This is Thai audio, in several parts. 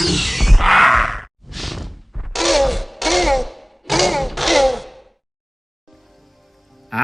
อ่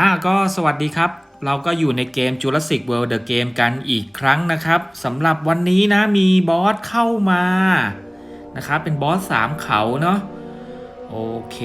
าก็สวัสดีครับ เราก็อยู่ในเกม Jurassic World The Game กันอีกครั้งนะครับสำหรับวันนี้นะมีบอสเข้ามานะครับเป็นบอสสามเขาเนาะโอเค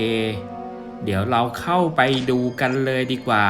เดี๋ยวเราเข้าไปดูกันเลยดีกว่า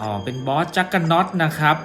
อ๋อเป็นบอสจักกันน็อตนะครับ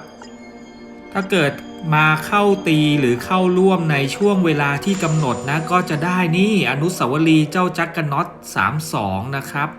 ถ้าเกิด มาเข้าตีหรือเข้าร่วมในช่วงเวลาที่กำหนดนะ ก็จะได้นี่อนุสาวรีย์เจ้าจักกันน็อต32 นะครับ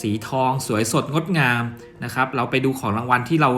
สีทองสวยสดงดงามนะครับ เราไปดูของรางวัลที่เรา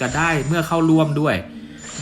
จะได้เมื่อเข้าร่วมด้วย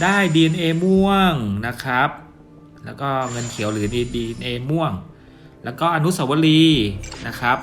ได้ DNA ม่วงนะครับ แล้วก็เงินเขียวหรือ DNA ม่วง แล้วก็อนุสาวรีย์นะครับ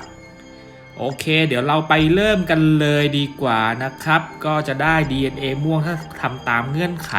โอเค เดี๋ยวเราไปเริ่มกันเลยดีกว่านะครับ ก็จะได้ DNA ม่วงถ้าทำตามเงื่อนไข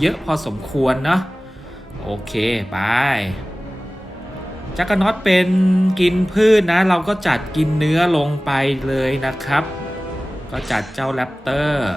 เยอะพอสมควรเนาะโอเคไปจักรน็อตเป็นกินพืชนะ เราก็จัดกินเนื้อลงไปเลยนะครับ ก็จัดเจ้าแรปเตอร์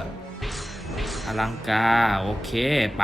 อลังกา โอเค ไป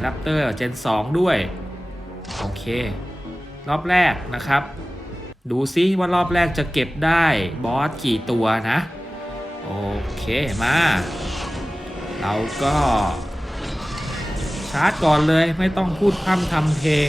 แรปเตอร์เจน 2 ด้วย โอเค รอบแรกนะครับ ดูซิว่ารอบแรกจะเก็บได้บอสกี่ตัวนะ โอเคมา เราก็ชาร์จก่อนเลยไม่ต้องพูดพร่ำทำเพลง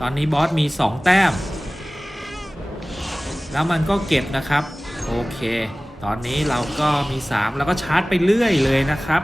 ตอนนี้บอสมี 2 แต้ม แล้วมันก็เก็บนะครับ โอเค ตอนนี้เราก็มี 3 แล้วก็ชาร์จไปเรื่อยเลยนะครับ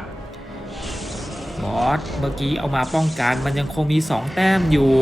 บอสเมื่อกี้เอามาป้องกันมันยังคงมี 2 แต้มอยู่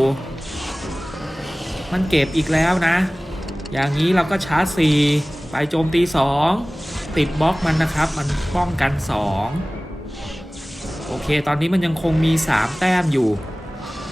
มันเก็บอีกแล้วนะ อย่างนี้เราก็ชาร์จ4ไปโจมตี 2 ติดบล็อกมันนะครับ มันป้องกัน 2 โอเค ตอนนี้มันยังคงมี 3 แต้มอยู่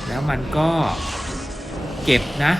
แล้วมันก็เก็บนะ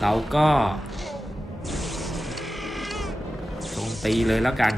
เราก็โจมตีเลยแล้วกัน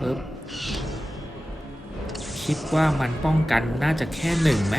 ปึ๊บคิดว่ามันป้องกันน่าจะแค่หนึ่งไหม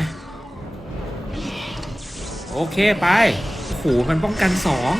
โอเคไปโอ้โหมันป้องกันสอง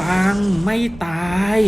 ปังไม่ตาย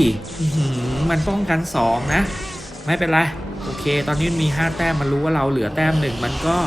มันป้องกันสองนะ ไม่เป็นไร โอเค ตอนนี้มันมี 5 แต้มมันรู้ว่าเราเหลือแต้มหนึ่งมันก็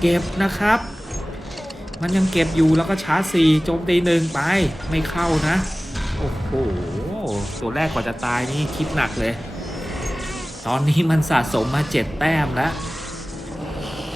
เก็บนะครับ มันยังเก็บอยู่แล้วก็ชาร์จ4โจมตีหนึ่งไปไม่เข้านะ โอ้โหตัวแรกกว่าจะตายนี่คิดหนักเลย ตอนนี้มันสะสมมา 7 แต้มแล้ว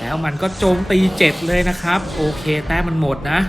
แล้วมันก็โจมตี7เลยนะครับ โอเคแต้มมันหมดนะ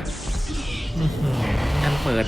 งั้นเปิด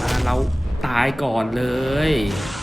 มาเราตายก่อนเลย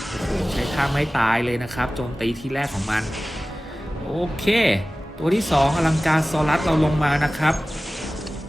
โอ้โหใช้ท่าไม่ตายเลยนะครับ โจมตีที่แรกของมัน โอเค ตัวที่ 2 อลังการซอรัสเราลงมานะครับ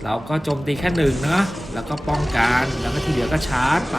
เราก็โจมตีแค่หนึ่งเนาะแล้วก็ป้องกันแล้วก็ทีเดียวก็ชาร์จไป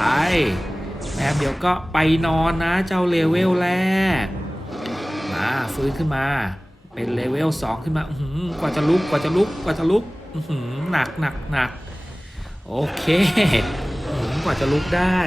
แป๊บเดียวก็ไปนอนนะเจ้าเลเวลแรกมาฟื้นขึ้นมา เป็นเลเวล2ขึ้นมาอื้อหือกว่าจะลุกกว่าจะลุกกว่าจะลุกอืหือหนักหนักหนักโอเคหือกว่าจะลุกได้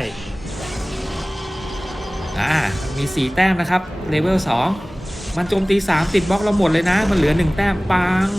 อ่ามี 4 แต้มนะครับเลเวล2มันโจมตี 3 ติดบล็อกเราหมดเลยนะ มันเหลือ 1 แต้มปัง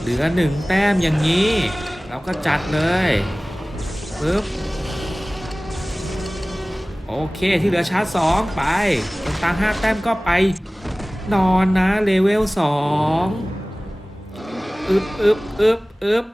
เหลือ 1 แต้มอย่างนี้ เราก็จัดเลยปึ๊บโอเคที่เหลือชาร์จ2ไปตรงตาแต้มก็ไป นอนนะเลเวล2อึบอึบอึบอึบ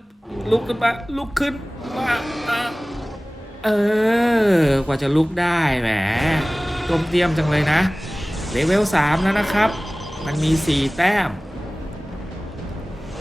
ลุกขึ้นมาลุกขึ้นมาเออกว่าจะลุกได้แหมต้มเตรียมจังเลยนะเลเวล3แล้วนะครับ มันมี4แต้ม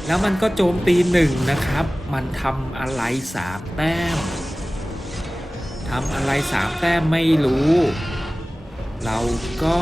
แล้วมันก็โจมตีหนึ่งนะครับ มันทำอะไร3แต้มทำอะไร3แต้มไม่รู้ เราก็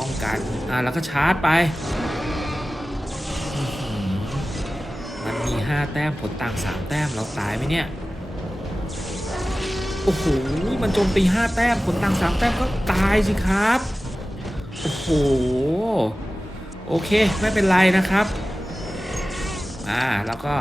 ป้องกัน อะแล้วก็ชาร์จไป มันมี 5 แต้มผลต่าง 3 แต้มเราตายไหมเนี่ย โอ้โห มันโจมตี 5 แต้มผลต่าง 3 แต้มก็ตายสิครับ โอ้โห โอเคไม่เป็นไรนะครับ อ่าแล้วก็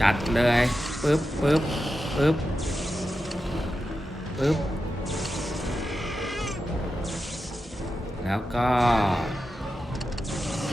จัดเลยปึ๊บปึ๊บปึ๊บปึ๊บ แล้วก็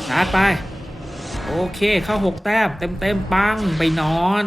ชาร์จไป โอเคเข้า 6 แต้มเต็มเต็มๆปังไปนอน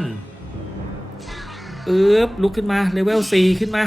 อึ๊บลุกขึ้นมาเลเวล4ขึ้นมา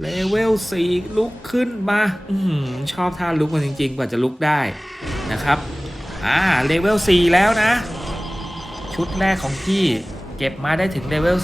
เลเวล4ลุกขึ้นมาอืชอบท่าลุกมันจริง ๆ กว่าจะลุกได้นะครับ อ่าเลเวล4แล้วนะ ชุดแรกของพี่เก็บมาได้ถึงเลเวล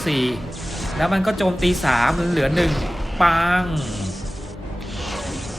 4แล้วมันก็โจมตี3เหลือ 1 ปัง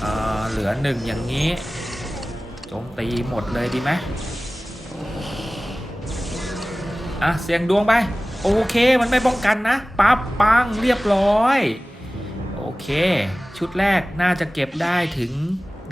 อ่า เหลือ1อย่างนี้โจมตีหมดเลยดีไหมอะเสียงดวงไป โอเคมันไม่ป้องกันนะปั๊บปังเรียบร้อย โอเค ชุดแรกน่าจะเก็บได้ถึง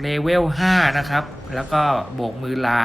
เลเวล 5 นะครับ แล้วก็โบกมือลา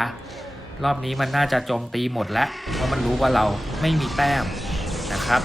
รอบนี้มันน่าจะโจมตีหมดแล้ว เพราะมันรู้ว่าเราไม่มีแต้มนะครับ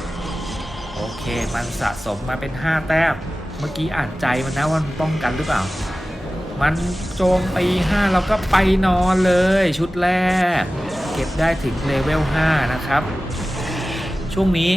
โอเคมันสะสมมาเป็น 5 แต้ม เมื่อกี้อ่านใจมันนะว่ามันป้องกันหรือเปล่า มันโจมตี5เราก็ไปนอนเลยชุดแรก เก็บได้ถึงเลเวล5นะครับ ช่วงนี้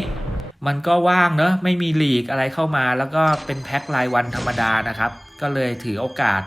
มันก็ว่างเนอะไม่มีลีกอะไรเข้ามาแล้วก็เป็นแพ็ครายวันธรรมดานะครับ ก็เลยถือโอกาส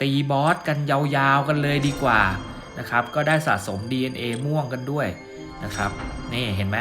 ตีบอสกันยาวๆกันเลยดีกว่านะครับ ก็ได้สะสม DNA ม่วงกันด้วยนะครับ นี่เห็นไหม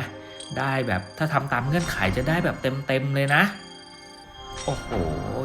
ได้แบบถ้าทำตามเงื่อนไขจะได้แบบเต็มๆเลยนะ โอ้โห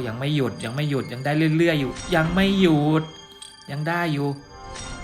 ยังไม่หยุดยังไม่หยุดยังได้เรื่อยๆอยู่ ยังไม่หยุด ยังได้อยู่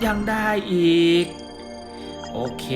ยังได้อีก โอเค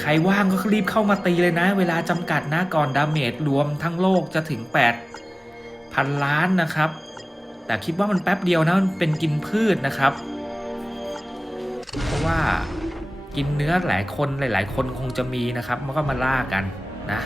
ใครว่างก็รีบเข้ามาตีเลยนะ เวลาจำกัดนะก่อนดาเมจรวมทั้งโลกจะถึง 8 พันล้านนะครับ แต่คิดว่ามันแป๊บเดียวนะมันเป็นกินพืชนะครับ เพราะว่ากินเนื้อหลายคนหลาย ๆ คนคงจะมีนะครับ มันก็มาล่ากันนะ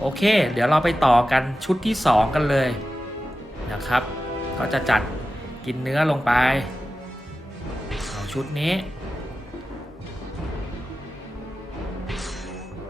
โอเค เดี๋ยวเราไปต่อกันชุดที่ 2 กันเลยนะครับ ก็จะจัดกินเนื้อลงไปเอาชุดนี้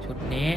ชุดนี้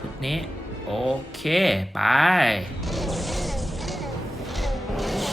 ชุดนี้ โอเค ไป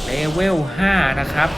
เลเวล 5 นะครับ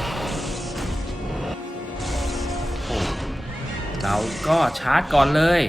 เราก็ชาร์จก่อนเลย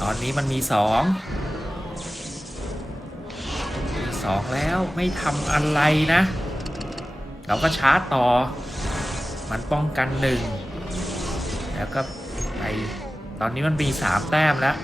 ตอนนี้มันมี2มี2แล้วไม่ทำอะไรนะ เราก็ชาร์จต่อ มันป้องกันหนึ่งแล้วก็ไปตอนนี้มันมี3แต้มแล้ว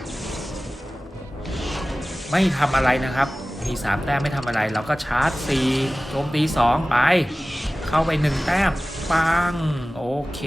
ไม่ทำอะไรนะครับ มี3แต้มไม่ทำอะไร เราก็ชาร์จ4โจมตี2ไป เข้าไป1แต้มปังโอเค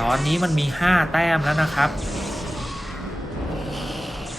ตอนนี้มันมี 5 แต้มแล้วนะครับ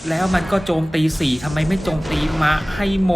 แล้วมันก็โจมตี4ทำไมไม่โจมตีมาให้หม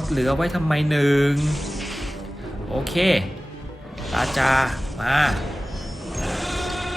ด เหลือไว้ทำไมหนึ่งโอเคตาจามา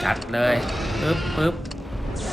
จัดเลยปึ๊บปึ๊บ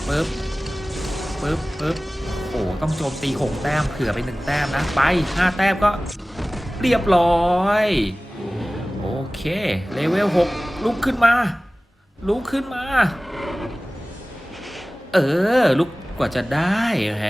ปึ๊บปึ๊บปึ๊บโอ้ต้องโจมตีหกแต้มเผื่อไปหนึ่งแต้มนะ ไปห้าแต้มก็เรียบร้อย โอเค เลเวลหกลุกขึ้นมา ลุกขึ้นมา เออ ลุกกว่าจะได้แหม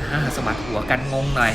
น่าสมัครหัวกันงงหน่อย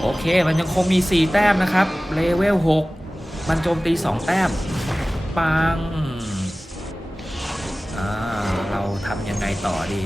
โอเค มันยังคงมี 4 แต้มนะครับ เลเวล 6 มันโจมตี 2 แต้ม ปัง อ่า เราทำยังไงต่อดี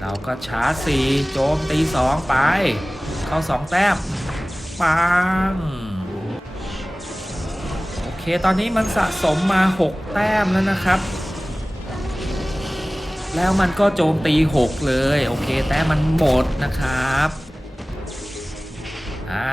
เราก็ชาร์จ 4 โจมตี 2 ไป เข้า 2 แต้ม ปัง เค ตอนนี้มันสะสมมา 6 แต้มแล้วนะครับ แล้วมันก็โจมตี 6 เลย โอเค แต้มมันหมดนะครับ อ่า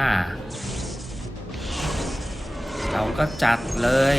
เราก็จัดเลย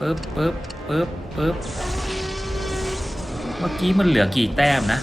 ปึ๊บปึ๊บปึ๊บปึ๊บเมื่อกี้มันเหลือกี่แต้มนะ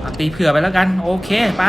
เอาตีเผื่อไปแล้วกัน โอเค ไป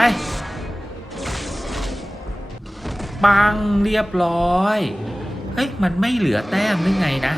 ปังเรียบร้อย เฮ้ยมันไม่เหลือแต้มหรือไงนะ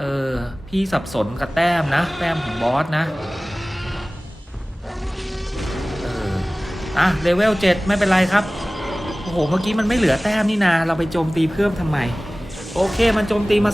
เออ พี่สับสนกับแต้มนะ แต้มของบอสนะ เออ อะเลเวล7ไม่เป็นไรครับ โอ้โห เมื่อกี้มันไม่เหลือแต้มนี่นา เราไปโจมตีเพิ่มทำไม โอเค มันโจมตีมา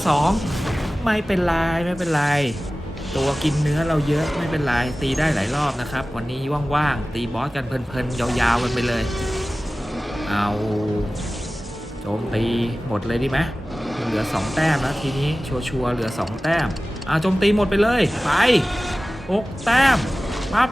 2ไม่เป็นไร ไม่เป็นไร ตัวกินเนื้อเราเยอะไม่เป็นไร ตีได้หลายรอบนะครับ วันนี้ว่างๆ ตีบอสกันเพลินๆ ยาวๆ กันไปเลย เอา จมตีหมดเลยดีไหมเหลือ 2 แต้มแล้วทีนี้ชัวร์ๆเหลือ 2 แต้มอ่าโจมตีหมดไปเลย ไป6แต้มปั๊บ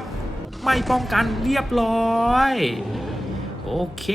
ไม่ป้องกันเรียบร้อย โอเค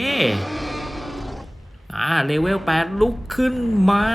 อ่าเลเวล 8 ลุกขึ้นมา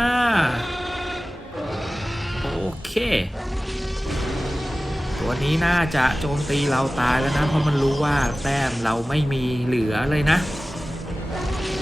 โอเค ตัวนี้น่าจะโจมตีเราตายแล้วนะ เพราะมันรู้ว่าแต้มเราไม่มีเหลือเลยนะ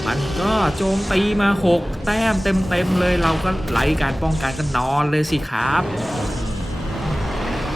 มันก็โจมตีมา 6 แต้มเต็มๆเลยเราก็ไล่การป้องกันกันนอนเลยสิครับ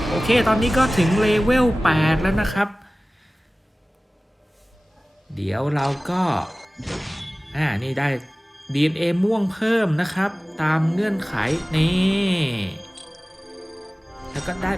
โอเคตอนนี้ก็ถึงเลเวล 8 แล้วนะครับ เดี๋ยวเราก็อ่านี่ได้ DNA ม่วงเพิ่มนะครับ ตามเงื่อนไขนี่ แล้วก็ได้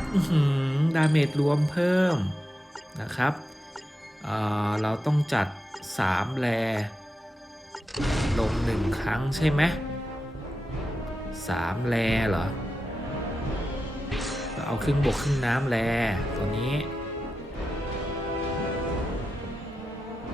ดาเมจรวมเพิ่มนะครับเเราต้องจัด 3 แล ลงหนึ่งครั้งใช่ไหมสามแลเหรอเอาครึ่งบกครึ่งน้ำแลตัวนี้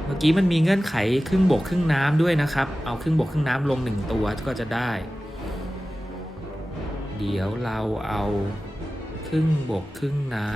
เมื่อกี้มันมีเงื่อนไขครึ่งบกครึ่งน้ำด้วยนะครับ เอาครึ่งบกครึ่งน้ำลงหนึ่งตัวก็จะได้ เดี๋ยวเราเอาครึ่งบกครึ่งน้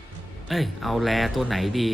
ำเอ้ย เอาแลตัวไหนดี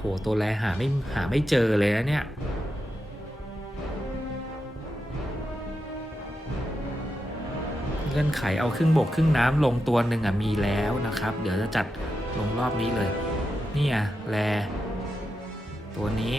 โอ้โหตัวแลหาไม่หาไม่เจอเลยนะเนี่ยเงื่อนไขเอาครึ่งบกครึ่งน้ำลงตัวหนึ่งอะมีแล้วนะครับ เดี๋ยวจะจัดลงรอบนี้เลยนี่อะแล ตัวนี้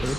ปึ๊บ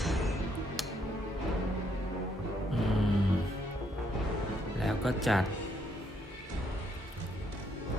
อืมแล้วก็จัด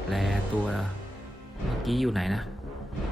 แลตัวเมื่อกี้อยู่ไหนนะ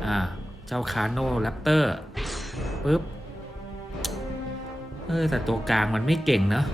อ่า เจ้าคาโนแรปเตอร์ปึ๊บ เออแต่ตัวกลางมันไม่เก่งเนอะ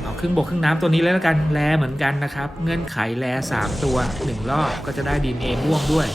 เอาครึ่งบกครึ่งน้ำตัวนี้แล้วกันแลเหมือนกันนะครับ เงื่อนไขแลสามตัวหนึ่งรอบก็จะได้ดีเอม่วงด้วย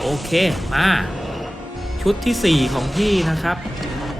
โอเค มา ชุดที่ 4 ของพี่นะครับ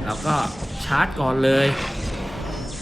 แล้วก็ชาร์จก่อนเลย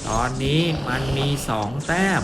ตอนนี้มันมี 2 แต้ม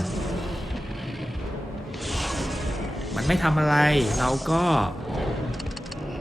มันไม่ทำอะไร เราก็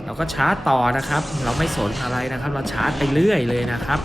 เราก็ชาร์จต่อนะครับ เราไม่สนอะไรนะครับ เราชาร์จไปเรื่อยเลยนะครับ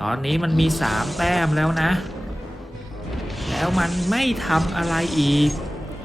ตอนนี้มันมี 3 แต้มแล้วนะ แล้วมันไม่ทำอะไรอีก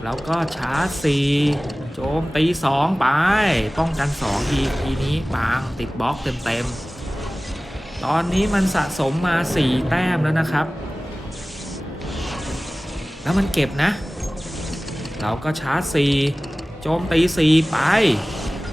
เราก็ชาร์จ4โจมตี2ไป ป้องกัน2อีกทีนี้บางติดบล็อกเต็มๆ ตอนนี้มันสะสมมา 4 แต้มแล้วนะครับ แล้วมันเก็บนะ เราก็ชาร์จ4โจมตี4ไป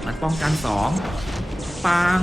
มันป้องกัน 2 ปัง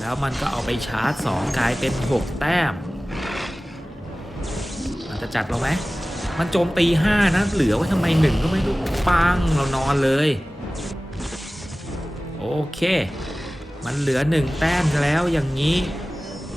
แล้วมันก็เอาไปชาร์จ 2 กลายเป็น 6 แต้ม มันจะจัดเราไหมมันโจมตี 5 นะ เหลือไว้ทำไม 1 ก็ไม่รู้ ปัง เรานอนเลย โอเค มันเหลือ 1 แต้มแล้วอย่างนี้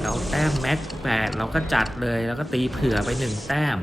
เราแต้มแม็ก8เราก็จัดเลยแล้วก็ตีเผื่อไป1แต้ม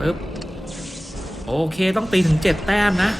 ปึ๊บ โอเคต้องตีถึง 7 แต้มนะ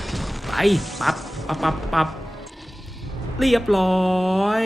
ไป ปับปับปับปับเรียบร้อย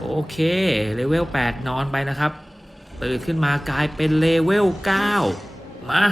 โอเคเลเวล 8 นอนไปนะครับ ตื่นขึ้นมากลายเป็นเลเวล 9 มา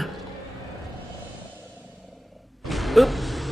อึ๊บ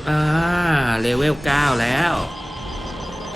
อ่าเลเวล 9 แล้ว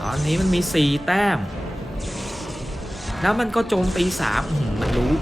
ตอนนี้มันมี 4 แต้ม แล้วมันก็โจมตี3มันรู้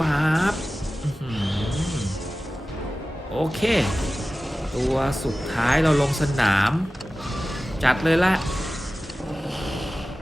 ปั๊บ โอเค ตัวสุดท้ายเราลงสนาม จัดเลยละ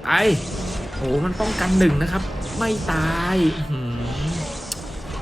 ไปโอ้มันป้องกันหนึ่งนะครับ ไม่ตาย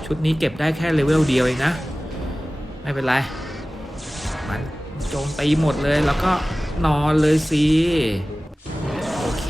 ชุดนี้เก็บได้แค่เลเวลเดียวเองนะ ไม่เป็นไร มันโจมตีหมดเลยแล้วก็นอนเลยสิโอเค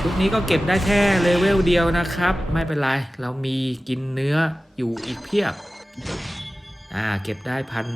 ชุดนี้ก็เก็บได้แค่เลเวลเดียวนะครับ ไม่เป็นไร เรามีกินเนื้ออยู่อีกเพียบ อ่าเก็บได้พัน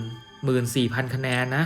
หมื่นสี่พันคะแนนนะ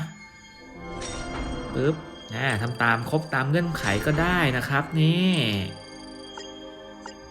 ปึ๊บอ่าทำตามครบตามเงื่อนไขก็ได้นะครับนี่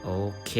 โอเค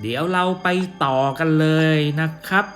เดี๋ยวเราไปต่อกันเลยนะครับ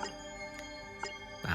ไป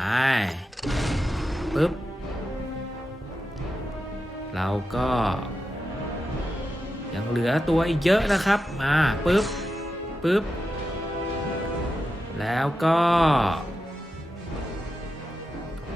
ปึ๊บ เราก็ ยังเหลือตัวอีกเยอะนะครับ มาปึ๊บปึ๊บ แล้วก็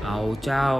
เอาเจ้า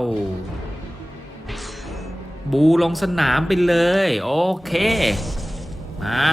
บูลงสนามไปเลย โอเค มา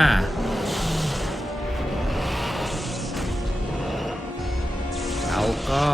เราก็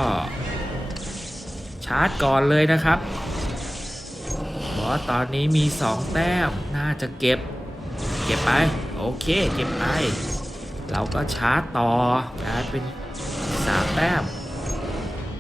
ชาร์จก่อนเลยนะครับบอสตอนนี้มี 2 แต้ม น่าจะเก็บ เก็บไป โอเค เก็บไป เราก็ชาร์จต่อกลายเป็น สามแต้ม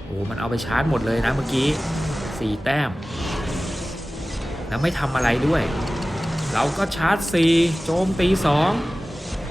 โอ้ มันเอาไปชาร์จหมดเลยนะเมื่อกี้สี่แต้ม แล้วไม่ทำอะไรด้วย เราก็ชาร์จสี่โจมตีสอง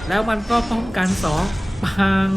แล้วมันก็ป้องกันสองปัง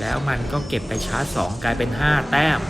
แล้วมันก็เก็บไปชาร์จสองกลายเป็นห้าแต้ม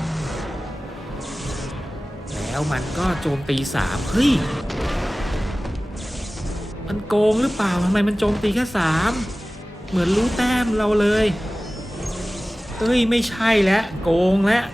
แล้วมันก็โจมตีสามเฮ้ยมันโกงหรือเปล่าทำไมมันโจมตีแค่สาม เหมือนรู้แต้มเราเลยเฮ้ยไม่ใช่แล้วโกงแล้ว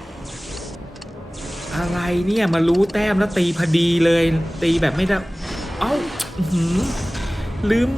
อะไรเนี่ยมารู้แต้มแล้วตีพอดีเลย ตีแบบไม่ได้ เอ้าอื้อหือลืม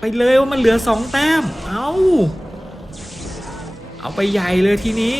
ไปเลยว่ามันเหลือสองแต้ม เอ้า เอาไปใหญ่เลยทีนี้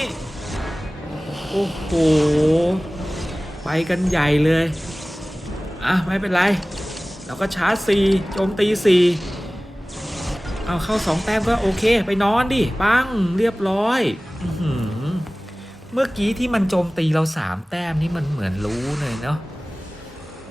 โอ้โห ไปกันใหญ่เลย อะ ไม่เป็นไร เราก็ชาร์จสี่โจมตีสี่ เอาเข้าสองแต้มก็โอเค ไปนอนดิปังเรียบร้อยเมื่อกี้ที่มันโจมตีเราสามแต้มนี่มันเหมือนรู้เลยเนาะ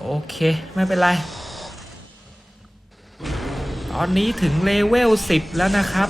โอเค ไม่เป็นไร ตอนนี้ถึงเลเวล10แล้วนะครับ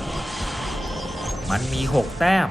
มันมี6แต้ม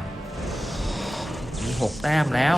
มี6แต้มแล้ว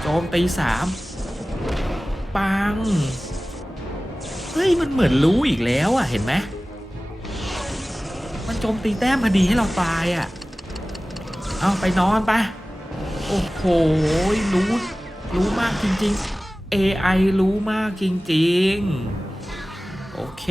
โจมตี3ปัง เฮ้ย มันเหมือนรู้อีกแล้วอะ เห็นไหม มันโจมตีแต้มพอดีให้เราตายอะ เอาไปนอนไป โอ้โห รู้ รู้มากจริง ๆ AI รู้มากจริง ๆ โอเค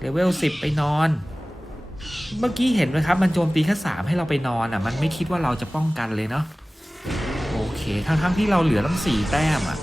เลเวล10 ไปนอน เมื่อกี้เห็นไหมครับ มันโจมตีแค่สามให้เราไปนอนอะ มันไม่คิดว่าเราจะป้องกันเลยเนาะ โอเค ทั้งๆที่เราเหลือตั้งสี่แต้มอะ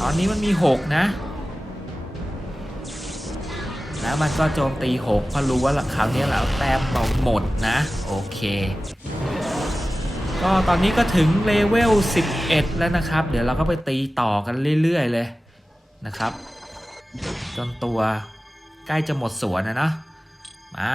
ตอนนี้มันมีหกนะ แล้วมันก็โจมตีหกเพราะรู้ว่าคราวนี้เราแต้มเราหมดนะ โอเค ก็ตอนนี้ก็ถึงเลเวล 11 แล้วนะครับ เดี๋ยวเราก็ไปตีต่อกันเรื่อย ๆ เลยนะครับ จนตัวใกล้จะหมดสวนนะเนาะมา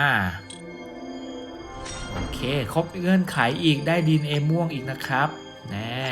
โอเค ครบเงื่อนไขอีกได้ดีนเอม่วงอีกนะครับแน่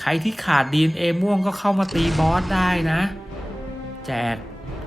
ใครที่ขาดดีนเอม่วงก็เข้ามาตีบอสได้นะ แจก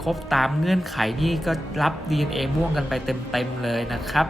ครบตามเงื่อนไขนี่ก็รับดีนเอม่วงกันไปเต็มๆเลยนะครับ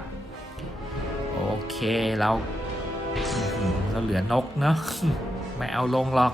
โอเคเราเราเหลือนกเนาะไม่เอาลงหรอก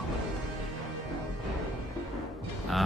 อ่า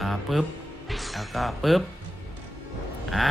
อ่าปึ๊บ แล้วก็ปึ๊บ อ่า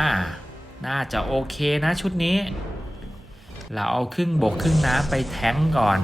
น่าจะโอเคนะชุดนี้ เราเอาครึ่งบกครึ่งน้ำไปแท้งก่อน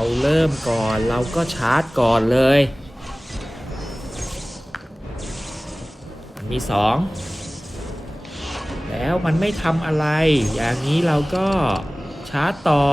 เราเริ่มก่อนเราก็ชาร์จก่อนเลย มีสองแล้วมันไม่ทำอะไร อย่างนี้เราก็ชาร์จต่อ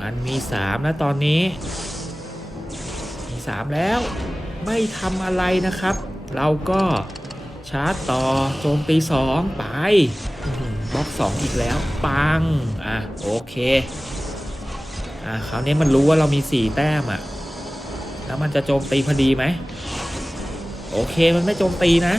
มันมีสามนะตอนนี้ มีสามแล้ว ไม่ทำอะไรนะครับ เราก็ชาร์จต่อโจมตีสองไป บล็อกสองอีกแล้ว ปัง อะ โอเค อะคราวนี้มันรู้ว่าเรามีสี่แต้มอะ แล้วมันจะโจมตีพอดีไหม โอเคมันไม่โจมตีนะ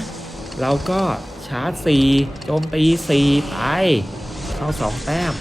เราก็ชาร์จสี่โจมตีสี่ไป เข้าสองแต้ม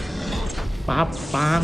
ปั๊บ ปัง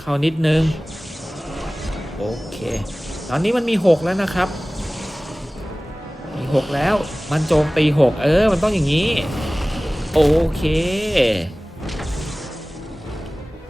เข้านิดนึง โอเค ตอนนี้มันมี6แล้วนะครับ มี6แล้ว มันโจมตี6เออ มันต้องอย่างนี้ โอเค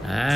อ่า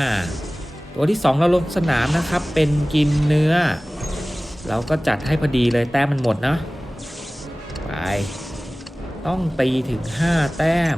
ตัวที่ 2 เราลงสนามนะครับ เป็นกินเนื้อ เราก็จัดให้พอดีเลยแต้มมันหมดเนาะไป ต้องตีถึง 5 แต้ม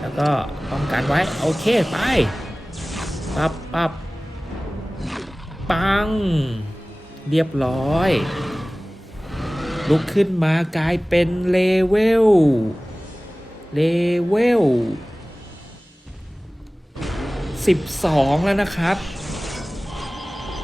แล้วก็ป้องกันไว้ โอเค ไป ปับปับปัง เรียบร้อย ลุกขึ้นมากลายเป็นเลเวล เลเวล 12 แล้วนะครับ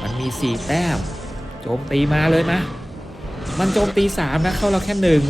มันมี 4 แต้ม โจมตีมาเลยนะ มันโจมตี 3 นะ เข้าเราแค่หนึ่ง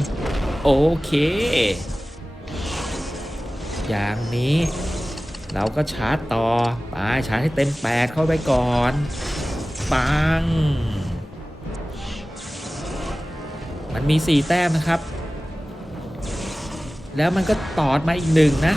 โอเค อย่างนี้ เราก็ชาร์จต่อ ไป ชาร์จให้เต็ม 8 เข้าไปก่อน ปัง มันมี 4 แต้มนะครับ แล้วมันก็ตอดมาอีกหนึ่งนะ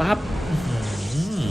ปั๊บอื้อหือ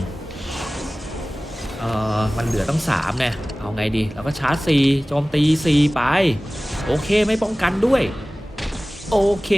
เออมันเหลือต้องสามไงเอาไงดีแล้วก็ชาร์จสี่โจมตีสี่ไป โอเคไม่ป้องกันด้วย โอเค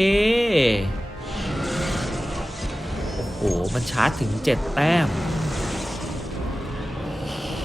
โอ้โห มันชาร์จถึง 7 แต้ม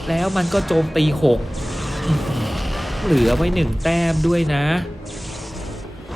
แล้วมันก็โจมตี6อื้อหือเหลือไว้ 1 แต้มด้วยนะ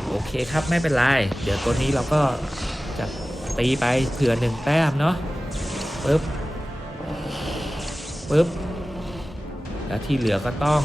โอเคครับไม่เป็นไร เดี๋ยวตัวนี้เราก็ จะตีไปเผื่อ1แต้มเนาะปึ๊บปึ๊บแล้วที่เหลือก็ต้อง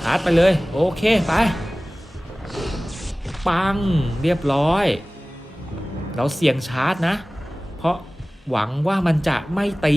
ชาร์จไปเลย โอเค ไป ปังเรียบร้อย เราเสี่ยงชาร์จนะ เพราะหวังว่ามันจะไม่ตี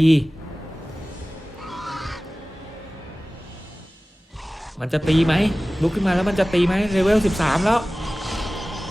มันจะตีไหมลุกขึ้นมาแล้วมันจะตีไหมเลเวล13 แล้ว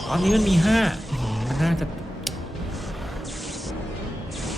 ตอนนี้มันมี5อื้อหือมันน่าจะ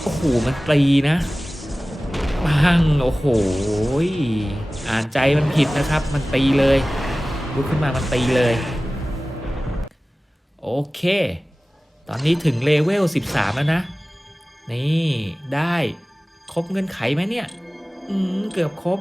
โอ้โหมันตีนะปังโอ้โหอ่านใจมันผิดนะครับ มันตีเลยลุกขึ้นมามันตีเลย โอเค ตอนนี้ถึงเลเวล 13 แล้วนะ นี่ได้ครบเงื่อนไขไหมเนี่ย อืม เกือบครบ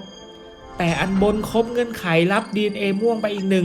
แต่อันบนครบเงื่อนไขรับ DNA ม่วงไปอีก1,000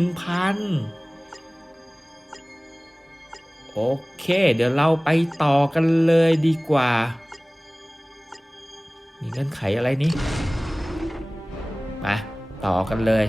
โอเค เดี๋ยวเราไปต่อกันเลยดีกว่า มีเงื่อนไขอะไรนี้มา ต่อกันเลย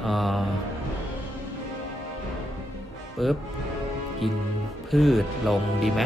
เออปึ๊บ กินพืชลงดีไหม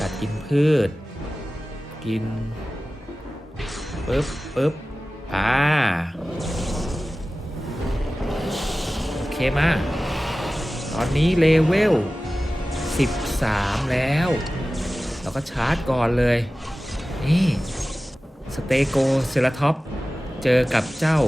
จัดกินพืช กิน ปึ๊บปึ๊บอ่าโอเคมา ตอนนี้เลเวล 13 แล้ว เราก็ชาร์จก่อนเลย นี่สเตโกเซราท็อปเจอกับเจ้า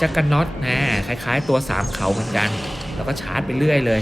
จักรน็อตนะคล้ายๆ ตัวสามเขาเหมือนกัน แล้วก็ชาร์จไปเรื่อยเลย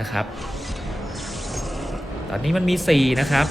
นะครับ ตอนนี้มันมี 4 นะครับ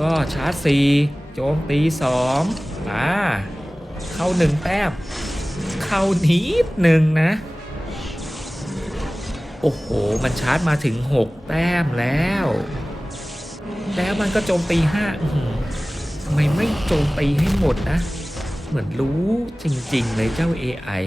ก็ชาร์จ4โจมตี2มาเข้า 1 แต้มเข้านิดหนึ่งนะ โอ้โห มันชาร์จมาถึง 6 แต้มแล้ว แล้วมันก็โจมตีห้าทำไมไม่โจมตีให้หมดนะ เหมือนรู้จริงๆ เลยเจ้า AI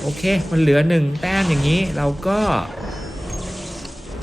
โอเค มันเหลือหนึ่งแต้มอย่างนี้เราก็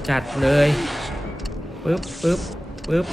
จัดเลยปึ๊บปึ๊บ ปึ๊บ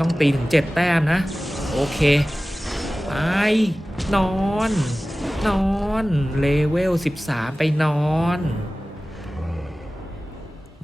ต้องตีถึง7แต้มนะ โอเค ไป นอน นอน เลเวล13ไปนอน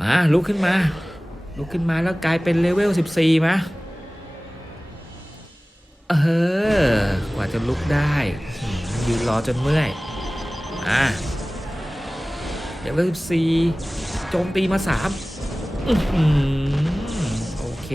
มาลุกขึ้นมา ลุกขึ้นมาแล้วกลายเป็นเลเวล14มาเออกว่าจะลุกได้ยืนรอจนเมื่อย อะเลเวล14 โจมตีมา3อื้อหือโอเค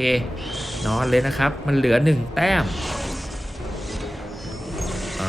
นอนเลยนะครับ มันเหลือ1แต้มเ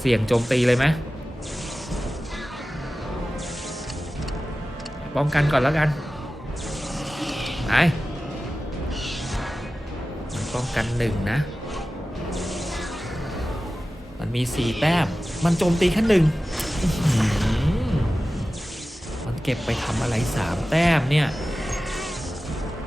เสี่ยงโจมตีเลยไหมป้องกันก่อนแล้วกันไปมันป้องกันหนึ่งนะ มันมีสี่แต้ม มันโจมตีแค่หนึ่ง ก็บไปทำอะไรสามแต้มเนี่ย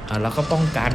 อะแล้วก็ป้องกัน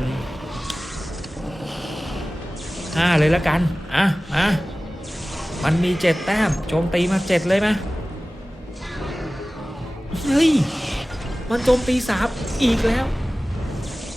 ห้าเลยแล้วกัน อะมามันมีเจ็ดแต้มโจมตีมาเจ็ดเลยไหมเฮ้ย มันโจมตีสามอีกแล้ว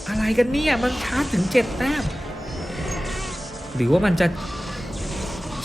อะไรกันเนี่ย มันชาร์จถึงเจ็ดแต้ม หรือว่ามันจะ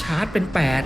ชาร์จเป็นแปด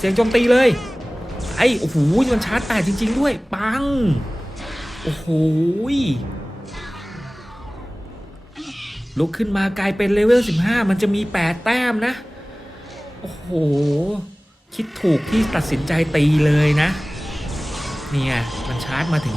เสียงโจมตีเลย ไอ้โอ้โหมันชาร์จแปดจริง ๆ ด้วย ปัง โอ้โหลุกขึ้นมากลายเป็นเลเวล 15 มันจะมี 8 แต้มนะ โอ้โห คิดถูกที่ตัดสินใจตีเลยนะ เนี่ยมันชาร์จมาถึง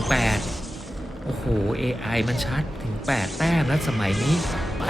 8 โอ้โห AI มันชาร์จถึง 8 แต้มแล้วสมัยนี้ ไป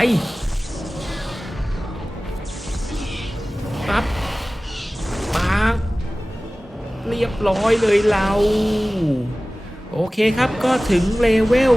เรียบร้อยเลยเรา โอเคครับก็ถึงเลเวล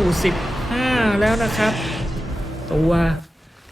15 แล้วนะครับ ตัว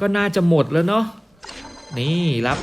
ก็น่าจะหมดแล้วเนาะนี่รับ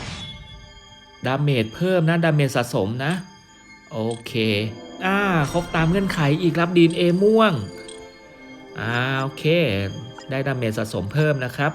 ดาเมจเพิ่มนะดาเมจสะสมนะ โอเคอ่าครบตามเงื่อนไขอีกรับดีนเอม่วงอ่าโอเค ได้ดาเมจสะสมเพิ่มนะครับ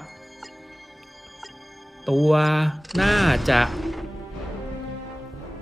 ตัวน่าจะ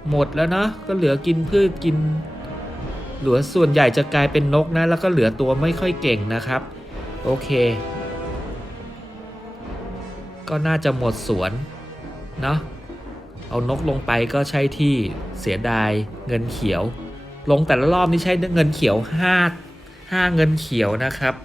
หมดแล้วเนาะก็เหลือกินพืชกิน เหลือส่วนใหญ่จะกลายเป็นนกนะ แล้วก็เหลือตัวไม่ค่อยเก่งนะครับ โอเค ก็น่าจะหมดสวนเนาะเอานกลงไปก็ใช่ที่เสียดายเงินเขียว ลงแต่ละรอบนี่ใช้เงินเขียว5 5เงินเขียวนะครับ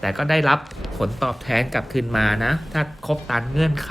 แต่ก็ได้รับผลตอบแทนกลับคืนมานะ ถ้าครบตามเงื่อนไข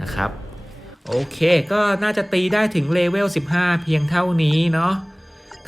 นะครับ โอเค ก็น่าจะตีได้ถึงเลเวล 15 เพียงเท่านี้เนาะ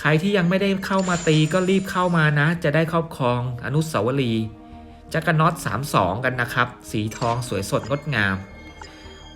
ใครที่ยังไม่ได้เข้ามาตีก็รีบเข้ามานะ จะได้ครอบครองอนุสาวรีย์จักรน็อต32 กันนะครับ สีทองสวยสดงดงาม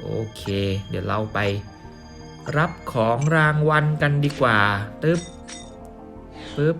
โอเค เดี๋ยวเราไป รับของรางวัลกันดีกว่า ตึ๊บ ปึ๊บ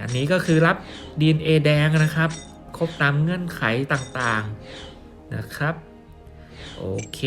อันนี้ก็คือรับ DNA แดงนะครับ ครบตามเงื่อนไขต่างๆ นะครับ โอเค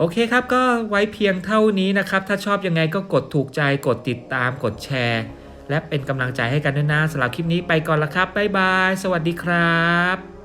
โอเคครับ ก็ไว้เพียงเท่านี้นะครับ ถ้าชอบยังไงก็กดถูกใจกดติดตามกดแชร์ และเป็นกำลังใจให้กันด้วยนะสำหรับคลิปนี้ไปก่อนละครับบ๊ายบาย สวัสดีครับ